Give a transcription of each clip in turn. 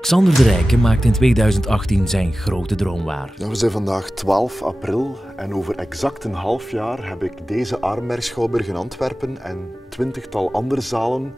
Xander de Rijken maakt in 2018 zijn grote droom waar. We zijn vandaag 12 april en over exact een half jaar heb ik deze Armberg in Antwerpen en twintigtal andere zalen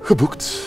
geboekt.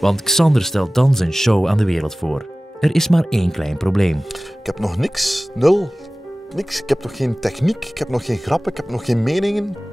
Want Xander stelt dan zijn show aan de wereld voor. Er is maar één klein probleem. Ik heb nog niks, nul, niks. Ik heb nog geen techniek, ik heb nog geen grappen, ik heb nog geen meningen.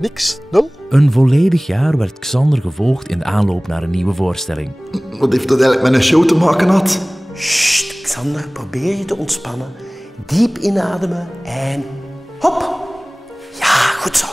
Niks, nul. Een volledig jaar werd Xander gevolgd in de aanloop naar een nieuwe voorstelling. Wat heeft dat eigenlijk met een show te maken had? Sst, Xander, probeer je te ontspannen. Diep inademen en hop. Ja, goed zo.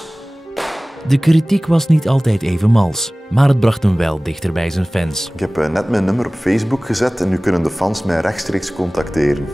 De kritiek was niet altijd even mals, maar het bracht hem wel dichter bij zijn fans. Ik heb eh, net mijn nummer op Facebook gezet en nu kunnen de fans mij rechtstreeks contacteren.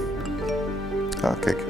Ja, kijk.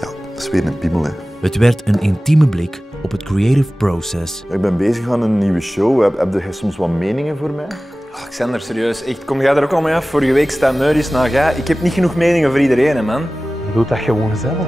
Ja, dat is weer een piemel, hè. Het werd een intieme blik op het creative process. Ik ben bezig aan een nieuwe show. Heb, heb jij soms wat meningen voor mij? Oh, Xander, serieus. Echt, kom jij er ook al mee af? Vorige week staat Meuris nou ga. Ik heb niet genoeg meningen voor iedereen, hè, man. Doe dat gewoon zelf.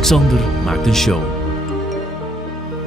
Xander maakt een show.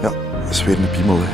Ja, dat is weer een piemel, hè.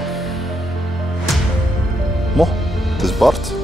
Mo, het is Bart.